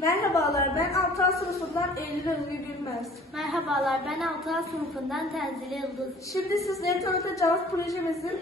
Merhabalar, ben 6 sınıfından Eylül Özgü Gülmez. Merhabalar, ben 6 sınıfından Tenzile Yıldız. Şimdi sizlere tanıtacağımız projemizin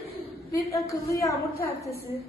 bir akıllı yağmur tentesi.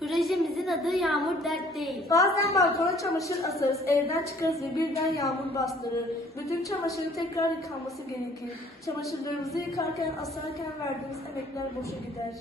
Projemizin adı Yağmur Dert Değil. Bazen balkona çamaşır asarız, evden çıkarız ve birden yağmur bastırır. Bütün çamaşırın tekrar yıkanması gerekir. Çamaşırlarımızı yıkarken, asarken verdiğimiz emekler boşa gider.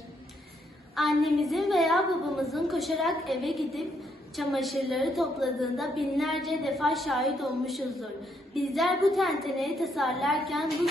Annemizin veya babamızın koşarak eve gidip çamaşırları topladığında binlerce defa şahit olmuşuzdur. Bizler bu tenteneyi tasarlarken bu,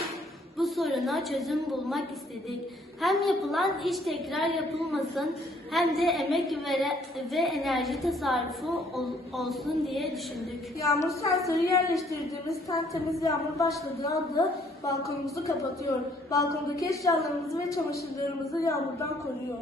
bu soruna çözüm bulmak istedik. Hem yapılan iş tekrar yapılmasın hem de emek vere, ve enerji tasarrufu ol- olsun diye düşündük. Yağmur sensörü yerleştirdiğimiz tentemiz yağmur başladığı anda balkonumuzu kapatıyor. Balkondaki eşyalarımızı ve çamaşırlarımızı yağmurdan koruyor.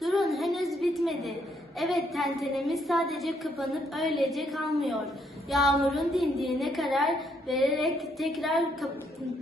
Durun henüz bitmedi. Evet tentenemiz sadece kapanıp öylece kalmıyor. Yağmurun dindiğine karar vererek tekrar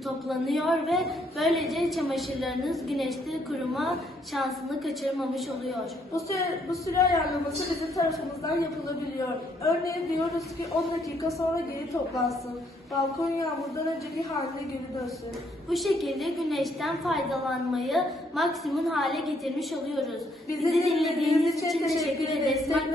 toplanıyor ve böylece çamaşırlarınız güneşte kuruma şansını kaçırmamış oluyor. Bu süre, bu süre ayarlaması bizim tarafımızdan yapılabiliyor. Örneğin diyoruz ki 10 dakika sonra geri toplansın. Balkon yağmurdan önceki haline geri dönsün. Bu şekilde güneşten faydalanmayı maksimum hale getirmiş oluyoruz. Bizi dinlediğiniz için teşekkür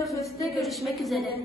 Teknofest'te görüşmek üzere.